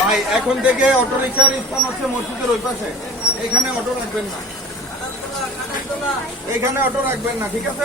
ভাই এখন থেকে অটো রিক্সার স্থান হচ্ছে মসজিদের ওই পাশে। এখানে অটো রাখবেন না। এখানে অটো রাখবেন না ঠিক আছে?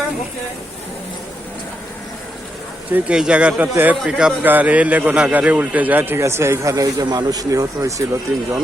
ঠিক এই জায়গাটাতে পিক আপ গাড়ি লেগুনা গাড়ি উল্টে যায় ঠিক আছে? এইখানে এই যে মানুষ নিহত হয়েছিল তিনজন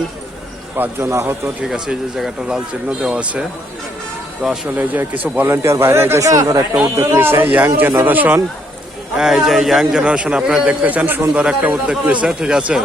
পাঁচজন আহত ঠিক আছে? এই যে জায়গাটা লাল চিহ্ন দেওয়া আছে। তো আসলে যে কিছু ভলেন্টিয়ার এই যে সুন্দর একটা উদ্যোগ নিছে ইয়াং জেনারেশন হ্যাঁ এই যে ইয়াং জেনারেশন আপনারা দেখতেছেন সুন্দর একটা উদ্যোগ নিছে, ঠিক আছে?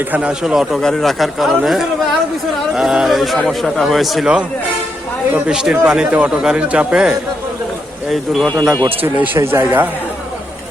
এখানে আসলে অটো গাড়ি রাখার কারণে এই সমস্যাটা হয়েছিল। তো বৃষ্টির পানিতে অটো গাড়ির চাপে এই দুর্ঘটনা ঘটছিল এই সেই জায়গা।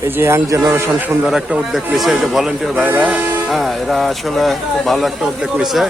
এই যে ইয়াং জেনারেশন সুন্দর একটা উদ্যোগ নিছে, এই যে ভলেন্টিয়ার ভাইরা হ্যাঁ এরা আসলে খুব ভালো একটা উদ্যোগ নিছে।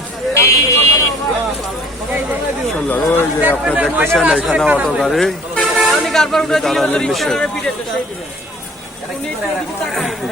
সুন্দর ওই যে আপনি দেখতেছেন, এখানে অটো গাড়ি।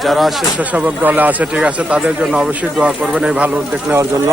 যারা স্বেচ্ছাসেবক দলে আছে, ঠিক আছে, তাদের জন্য অবশ্যই দোয়া করবেন এই ভালো উদ্যোগ নেওয়ার জন্য।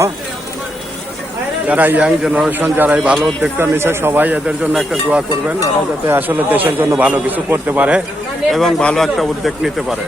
যারা ইয়াং জেনারেশন যারা এই ভালো উদ্যোগটা নিচ্ছে সবাই এদের জন্য একটা দোয়া করবেন। এরা যাতে আসলে দেশের জন্য ভালো কিছু করতে পারে। এবং ভালো একটা উদ্যোগ নিতে পারে।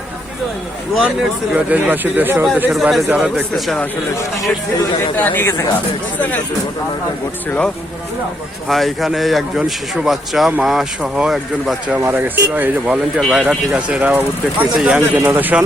দেশবাসী দেশ দেশের বাইরে যারা দেখতেছেন, আসলে ঘটছিল। হ্যাঁ এখানে একজন শিশু বাচ্চা, মা সহ একজন বাচ্চা মারা গেছিল। এই যে ভলেন্টিয়ার ভাইরা, ঠিক আছে, এরা উদ্যোগ নিয়েছে ইয়াং জেনারেশন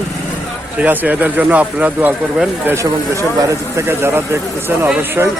ঠিক আছে, এদের জন্য আপনারা দোয়া করবেন। দেশ এবং দেশের বাইরে থেকে যারা দেখতেছেন, অবশ্যই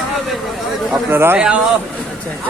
আপনারা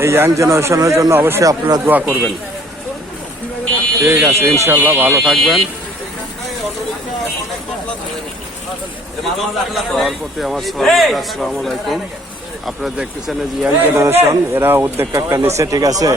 এই ইয়াং জেনারেশনের জন্য অবশ্যই আপনারা দোয়া করবেন। ঠিক আছে, ইনশাল্লাহ ভালো থাকবেন। সবার প্রতি আমার আলাইকুম। আপনারা দেখতেছেন যে ইয়াং জেনারেশন এরা উদ্যোগ একটা নিচ্ছে ঠিক আছে?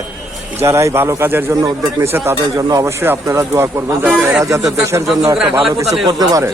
যারা এই ভালো কাজের জন্য উদ্যোগ নিচ্ছে তাদের জন্য অবশ্যই আপনারা দোয়া করবেন, যাতে এরা যাতে দেশের জন্য একটা ভালো কিছু করতে পারে।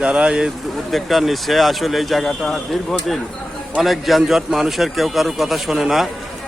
যারা এই উদ্যোগটা নিচ্ছে আসলে এই জায়গাটা দীর্ঘদিন অনেক যানজট, মানুষের কেউ কারোর কথা শোনে না।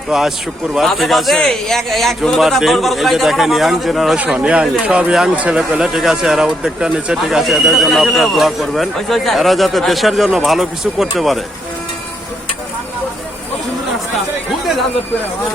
তো আজ শুক্রবার ঠিক আছে? জুম্বার দিন এই যে দেখেন ইয়াং জেনারেশন ইয়াং সব ইয়াং ছেলে পেলে ঠিক আছে? এরা উদ্যোগটা নিচ্ছে ঠিক আছে? এদের জন্য আপনারা দোয়া করবেন। এরা যাতে দেশের জন্য ভালো কিছু করতে পারে।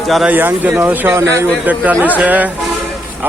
যারা ইয়াং জেনারেশন এই উদ্যোগটা নিচ্ছে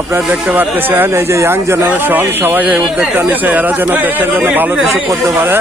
আপনারা দেখতে পাচ্ছেন এই যে ইয়াং জেনারেশন সবাই এই উদ্যোগটা নিচ্ছে এরা যেন দেশের জন্য ভালো কিছু করতে পারে।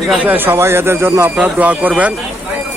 ঠিক আছে? সবাই এদের জন্য আপনারা দোয়া করবেন।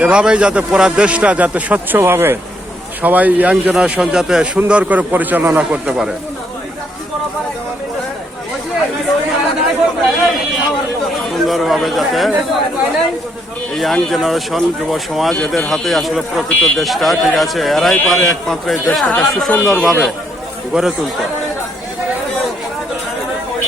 এভাবেই যাতে পুরা দেশটা যাতে স্বচ্ছভাবে সবাই ইয়াং জেনারেশন যাতে সুন্দর করে পরিচালনা করতে পারে। সুন্দরভাবে যাতে ইয়াং জেনারেশন, যুব সমাজ এদের হাতে আসলে প্রকৃত দেশটা, ঠিক আছে, এরাই পারে একমাত্র এই দেশটাকে সুসুন্দরভাবে গড়ে তুলতে।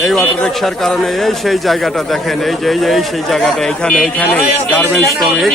এই অটো রিক্সার কারণে এই সেই জায়গাটা দেখেন, এই যে এই যে, এই সেই জায়গাটা, এখানে এইখানে গার্মেন্টস শ্রমিক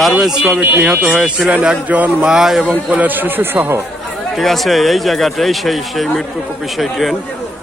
গার্মেন্টস শ্রমিক নিহত হয়েছিলেন একজন মা এবং কোলের শিশু সহ ঠিক আছে, এই জায়গাটাই সেই সেই মৃত্যুকূপি, সেই ড্রেন।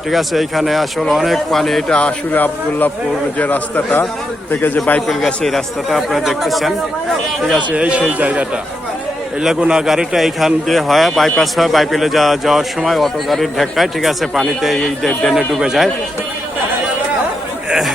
ঠিক আছে, এইখানে আসলে অনেক পানি, এটা আসলে আবদুল্লাহপুর যে রাস্তাটা থেকে যে বাইপেল গেছে, এই রাস্তাটা আপনারা দেখতেছেন। ঠিক আছে, এই সেই জায়গাটা। লেগুনা গাড়িটা এইখান দিয়ে হয় বাইপাস হয় বাইপেলে যাওয়া যাওয়ার সময় অটো গাড়ির ঢেকায় ঠিক আছে, পানিতে এই ড্রেনে ডুবে যায়।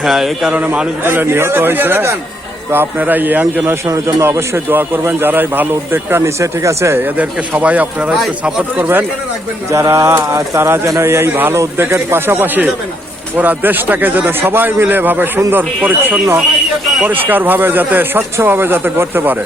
হ্যাঁ এই কারণে মানুষগুলো নিহত হয়েছে। তো আপনারা ইয়াং জেনারেশনের জন্য অবশ্যই দোয়া করবেন, যারা এই ভালো উদ্যোগটা নিছে, ঠিক আছে, এদেরকে সবাই আপনারা একটু সাপোর্ট করবেন। যারা, তারা যেন এই ভালো উদ্যোগের পাশাপাশি ওরা দেশটাকে যেন সবাই মিলে এভাবে সুন্দর, পরিচ্ছন্ন, পরিষ্কারভাবে যাতে, স্বচ্ছভাবে যাতে করতে পারে।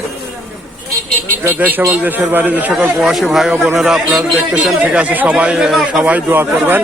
দেশ এবং দেশের বাইরে যে সকল প্রবাসী ভাই ও বোনেরা আপনারা দেখতেছেন, ঠিক আছে, সবাই সবাই দোয়া করবেন।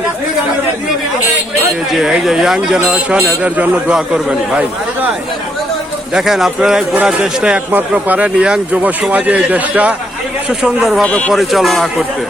এই যে এই যে ইয়াং জেনারেশন এদের জন্য দোয়া করবেন, ভাই। দেখেন, আপনারা পুরা দেশটা একমাত্র পারেন ইয়াং যুব সমাজে এই দেশটা সুসুন্দরভাবে পরিচালনা করতে।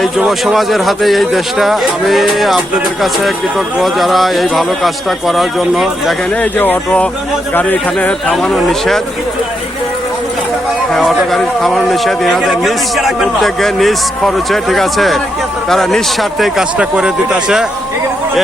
এই যুব সমাজের হাতে এই দেশটা, আমি আপনাদের কাছে কৃতজ্ঞ যারা এই ভালো কাজটা করার জন্য। দেখেন, এই যে অটো গাড়ি এখানে থামানো নিষেধ। অটো গাড়ি থামানো নিষেধ এনাদের নিজ উদ্যোগে নিজ খরচে, ঠিক আছে? তারা নিঃস্বার্থে কাজটা করে দিতেছে।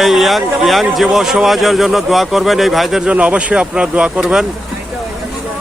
এই ইয়াং ইয়াং যুব সমাজের জন্য দোয়া করবেন, এই ভাইদের জন্য অবশ্যই আপনারা দোয়া করবেন।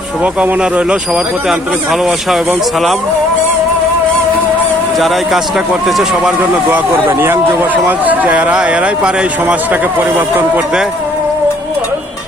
শুভকামনা রইল, সবার প্রতি আন্তরিক ভালোবাসা এবং সালাম। যারা এই কাজটা করতেছে, সবার জন্য দোয়া করবেন। ইয়াং যুব সমাজ যে এরা এরাই পারে এই সমাজটাকে পরিবর্তন করতে।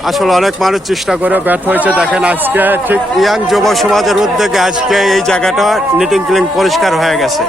আসলে অনেক মানুষ চেষ্টা করে ব্যর্থ হয়েছে। দেখেন আজকে ঠিক ইয়াং যুব সমাজের উদ্যোগে আজকে এই জায়গাটা নিটিং ক্লিন পরিষ্কার হয়ে গেছে।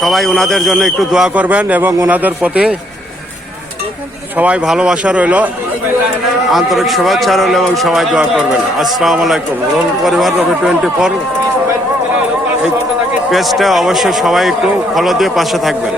সবাই ওনাদের জন্য একটু দোয়া করবেন এবং ওনাদের প্রতি সবাই ভালোবাসা রইল, আন্তরিক শুভেচ্ছা রইল এবং সবাই দোয়া করবেন। আসসালামু আলাইকুম। রবি পরিবার রবি টোয়েন্টি ফোর এই পেজটা অবশ্যই সবাই একটু ফলো দিয়ে পাশে থাকবেন।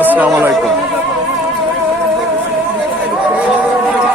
আসসালামু আলাইকুম।